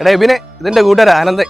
എടാ എബിനെ ഇതിന്റെ കൂട്ടുകാര ആനന്ദൻ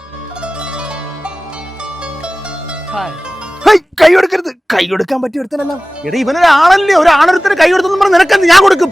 കൈ കൊടുക്കരുത്. കൈ കൊടുക്കാൻ പറ്റിയ ഒരുത്തനല്ല. എടാ ഇവനൊരാളല്ലേ ഒരു ആണൊരുത്തന് കൈ കൊടുത്തെന്ന് പറഞ്ഞ് നിനക്കെന്ന് ഞാൻ കൊടുക്കും!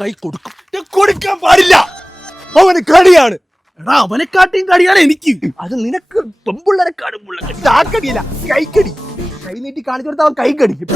കൈ കൊടുക്കും. കൊടുക്കാൻ പാടില്ല. അവന് കടിയാണ്. എടാ അവനെക്കാട്ടിയും കടിയാണ് എനിക്ക്. അത് നിനക്ക് പെമ്പിള്ളരെക്കാടും കൈക്കടി. കൈ നീട്ടി കാണിച്ചു കൊടുത്താൽ അവൻ കൈ കടിക്കും.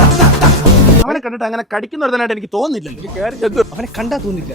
അവനെ കണ്ടിട്ട് അങ്ങനെ കടിക്കുന്ന ഒരുത്തനായിട്ട് എനിക്ക് തോന്നില്ല കേറി ചെന്നു. അവനെ കണ്ടാ തോന്നില്ല.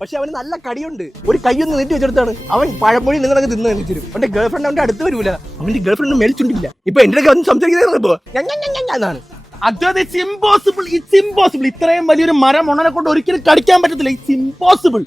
പക്ഷെ അവന് നല്ല കടിയുണ്ട്. ഒരു കൈയൊന്ന് നീട്ടി വെച്ചെടുത്താണ്. അവൻ പഴമൊഴി നിങ്ങളൊക്കെ തിന്നു തരും അവന്റെ ഗേൾഫ്രണ്ട് അവന്റെ അടുത്ത് വരൂല. അവന്റെ ഗേൾഫ്രണ്ട് മേടിച്ചുണ്ടില്ല ഇപ്പൊ എന്റെ വന്ന് സംസാരിക്കുന്നത് ഇപ്പോ? ഞ- ഞ- ഞ- ഞ എന്നാണ്. അത് ഇറ്റ്സ് ഇമ്പോസിബിൾ ഇറ്റ്സ് ഇമ്പോസിബിൾ ഇത്രയും വലിയൊരു മരം ഉണനെ കൊണ്ട് ഒരിക്കലും കടിക്കാൻ പറ്റത്തില്ല. ഇറ്റ്സ് ഇമ്പോസിബിൾ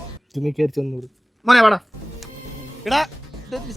മോനെ വാടാ. എടാ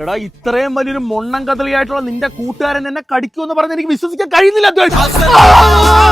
എടാ ഇത്രയും വലിയൊരു മൊണ്ണം കദളിയായിട്ടുള്ള നിന്റെ കൂട്ടുകാരൻ എന്നെ കടിക്കുമെന്ന് പറഞ്ഞ് എനിക്ക് വിശ്വസിക്കാൻ കഴിയുന്നില്ല. അദ്വൈത്.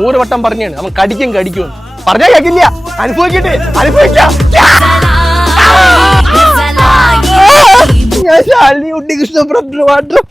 നൂറ് വട്ടം പറഞ്ഞാണ്. അവൻ കടിക്കും കടിക്കും. പറഞ്ഞാ കേക്കില്ല. അനുഭവിക്കട്ടെ അനുഭവിക്കാം. ഞാൻ ശാലിനി ഉണ്ണികൃഷ്ണ പ്രഭു മാത്രം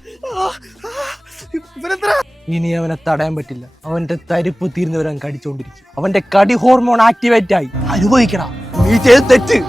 ഇനി അവനെ തടയാൻ പറ്റില്ല. അവന്റെ തരിപ്പ് തീർന്നവരാൻ കടിച്ചോണ്ടിരിക്കും. അവന്റെ കടി ഹോർമോൺ ആക്ടിവേറ്റ് ആയി. അനുഭവിക്കണം. നീ ചെയ്ത് തെറ്റ്.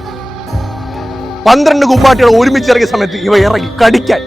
പന്ത്രണ്ട് കുമ്പാട്ടികൾ ഒരുമിച്ച് ഇറങ്ങിയ സമയത്ത് ഇവ ഇറങ്ങി കടിക്കാൻ.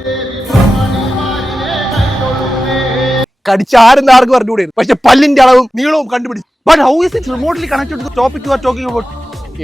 കടിച്ച ആരും ആർക്ക് പറഞ്ഞുകൂടെ പക്ഷെ പല്ലിന്റെ അളവും നീളവും കണ്ടുപിടിച്ചു. But how is it remotely connected to the topic you are talking about?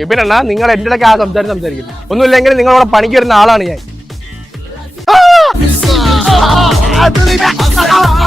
എബിനണ്ണ നിങ്ങൾ എന്റെ ഇടയ്ക്ക് ആ സംസാരം സംസാരിക്കുന്നു. ഒന്നുമില്ലെങ്കിൽ നിങ്ങളോട് പണിക്ക് വരുന്ന ആളാണ് ഞാൻ.